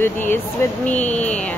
goodies with me.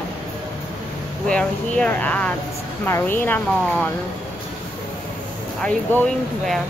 We're here at Marina Mall. Are you going where?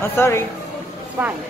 Oh, sorry. Fine.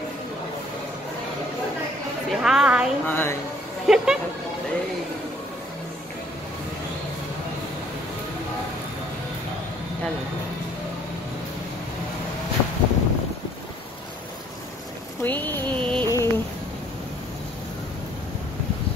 Say hi. Hi.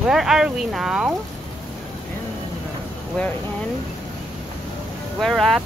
Where are we now? We're in. We're at.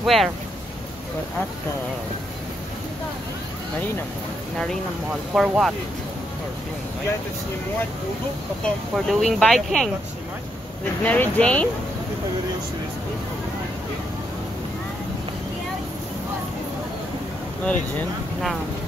Where? We're at the. Marina Mall. Marina Mall. For what? For doing biking. With Mary Jane? Mary Jane? No.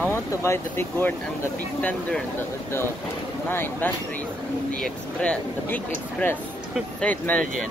I want to buy the big gourd and the big tender the, the nine batteries and the express, the big express. Say it, Mary Jane.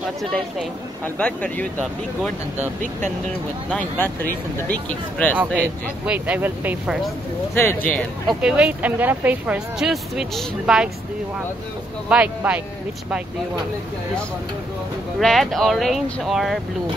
What should I say? I'll buy for you the big gourd and the big tender with nine batteries and the big express. Okay. it. Wait, I will pay first. Say it, Jane. Okay, wait. I'm gonna pay first. Choose which bikes do you want? Bike, bike. Which bike do you want? This red, orange, or blue?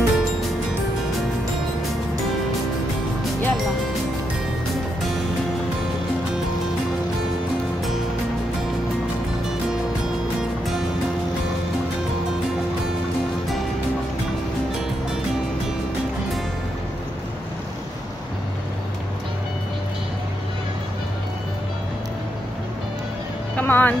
Come on.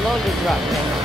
Slowly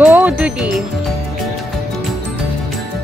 Go, Doddie.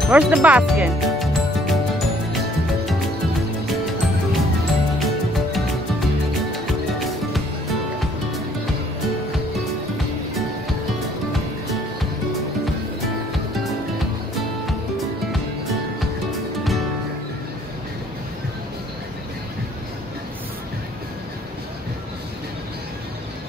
Where's the basket?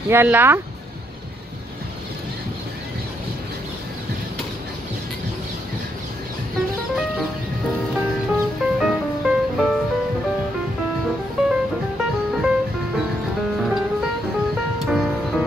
Yalla.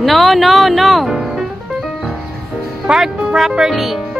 No, no, no. Park properly.